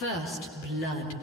First blood.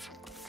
Fuck.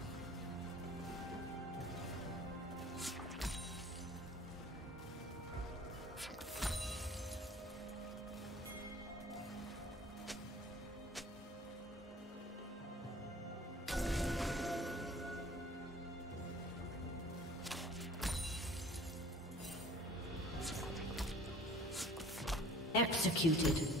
Executed.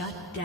Shut down.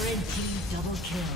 Red team double kill.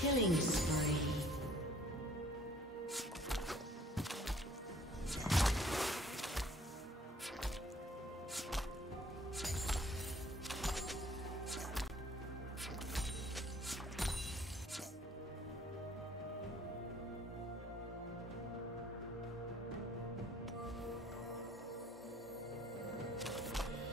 Killing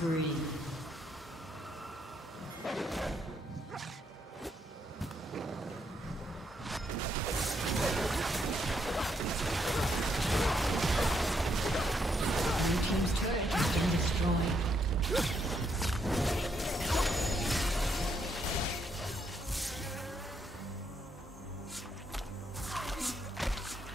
Killing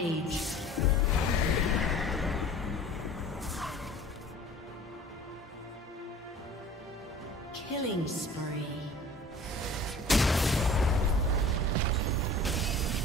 Rampage. Killing spree.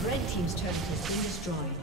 Red Team's turret has been destroyed.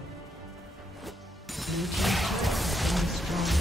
Blue Team's turret has been destroyed.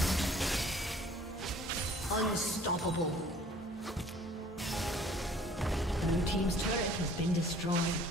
Unstoppable. Blue Team's turret has been destroyed.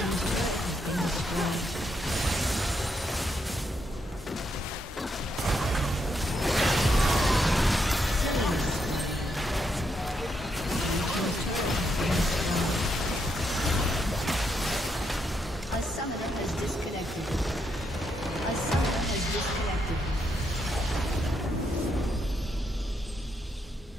A